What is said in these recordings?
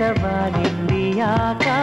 ആകാശവാനിന്ദിയാകാ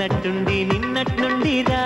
నిన్నట్టుండి నిన్నట్నుండి రా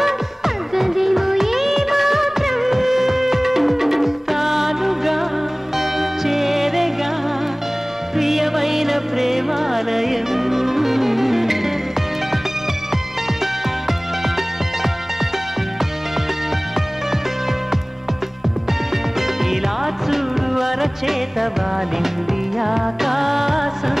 ఇలా చూడు అరచేత వాలింది ఆకాశం.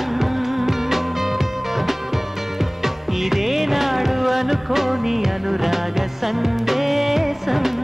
ఇదే నాడు అనుకోని అనురాగ సందేశం.